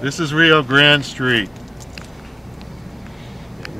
This is Rio Grande Street.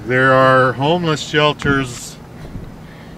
There are homeless shelters.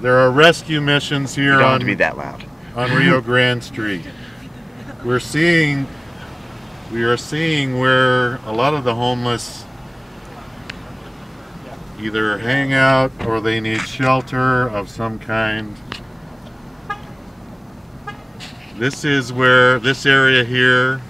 There are rescue missions here on, to be that loud. on Rio Grande Street. We're seeing we are seeing where a lot of the homeless either hang out or they need shelter of some kind. This is where this area here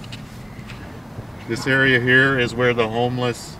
this area here is where the homeless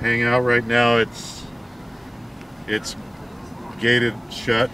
hang out right now. It's it's gated shut.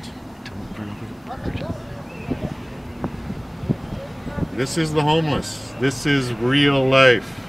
This is the homeless. This is real life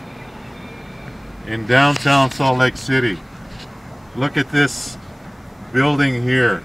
in downtown Salt Lake City. Look at this building here.